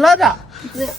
เลิศอะเนี่ย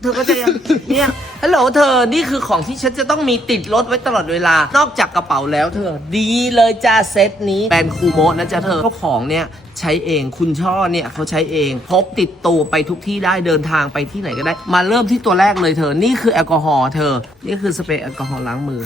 เธอก็จะยังเนี่ยฮัลโหลเธอนี่คือของที่ฉันจะต้องมีติดรถไว้ตลอดเวลา นอกจากกระเป๋าแล้วเธอ ดีเลยจ้าเซตนี้แบรนด์คูโมะนะจ๊ะเธอเจ้าของเนี่ยใช้เองคุณช่อเนี่ยเขาใช้เองพกติดตัวไปทุกที่ได้เดินทางไปที่ไหนก็ได้ มาเริ่มที่ตัวแรกเลยเธอ นี่คือแอลกอฮอล์เธอ นี่คือสเปรย์แอลกอฮอล์ล้างมือ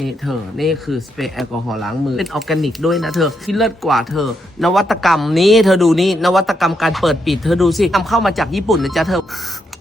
นี่เธอ นี่คือสเปรย์แอลกอฮอล์ล้างมือ เป็นออร์แกนิกด้วยนะเธอ ที่เลิศกว่าเธอ นวัตกรรมนี้เธอดูนี่ นวัตกรรมการเปิดปิด เธอดูสินำเข้ามาจากญี่ปุ่นนะจ๊ะเธอ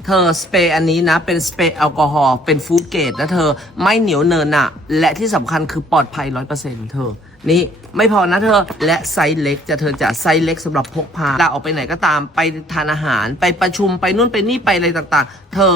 เธอสเปรย์อันนี้นะ เป็นสเปรย์แอลกอฮอล์เป็นฟู้ดเกรดนะเธอไม่เหนียวเนินอะและที่สำคัญคือปลอดภัยร้อยเปอร์เซ็นต์เธอ นี่ไม่พอนะเธอและไซส์เล็กจะเธอจะไซส์เล็กสำหรับพกพาเวลาออกไปไหนก็ตามไปทานอาหารไปประชุมไปนู่นไปนี่ไปอะไรต่างๆ เธอ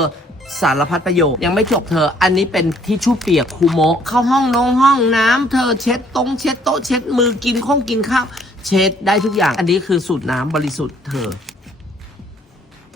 สารพัดประโยชน์ยังไม่จบเธอ อันนี้เป็นที่ชู่เปียกคูโมะเข้าห้องนงห้องน้ำเธอเช็ดตรงเช็ดโต๊ะเช็ดมือกินข้องกินข้าวเช็ดได้ทุกอย่าง อันนี้คือสูตรน้ำบริสุทธิ์เธอ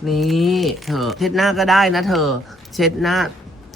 นี่เธอเช็ดหน้าก็ได้นะ เธอ เช็ดหน้า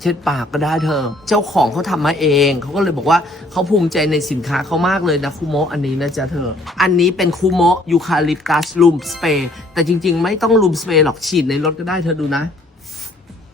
เช็ดปากก็ได้เธอ เจ้าของเขาทำมาเอง เขาก็เลยบอกว่าเขาภูมิใจในสินค้าเขามากเลยนะคูโมะอันนี้นะจ๊ะเธอ อันนี้เป็นคูโมะยูคาลิปตัสลูมสเปรย์แต่จริง ๆ ไม่ต้องลูมสเปรย์หรอกฉีดในรถก็ได้เธอดูนะ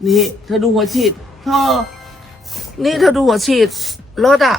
นี่ เธอดูหัวฉีดเธอนี่เธอดูหัวฉีดเลิศอะ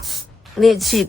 นี่ฉีด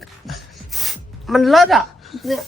มันเลิศอะ เนี่ย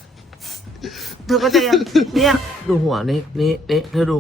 เธอก็จะยังเนี่ย ดูหัวนี่นี่นี่เธอดู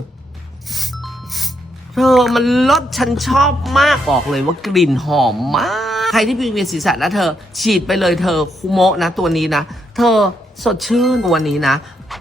เธอมันรสฉันชอบมากบอกเลยว่ากลิ่นหอมมาก ใครที่มีเวียนศีรษะนะเธอ ฉีดไปเลยเธอคุโมะนะตัวนี้นะ เธอ สดชื่นวันนี้นะ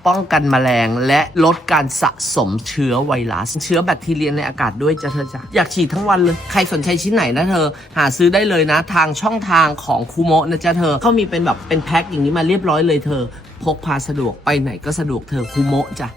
ป้องกันแมลงและลดการสะสมเชื้อไวรัส เชื้อแบคทีเรียในอากาศด้วยจ้ะเธอจ้ะอยากฉีดทั้งวันเลย ใครสนใจชิ้นไหนนะเธอ หาซื้อได้เลยนะ ทางช่องทางของคูโมะนะจ๊ะเธอเขามีเป็นแบบเป็นแพ็คอย่างนี้มาเรียบร้อยเลยเธอ พกพาสะดวกไปไหนก็สะดวกเธอคูโมะจ้ะ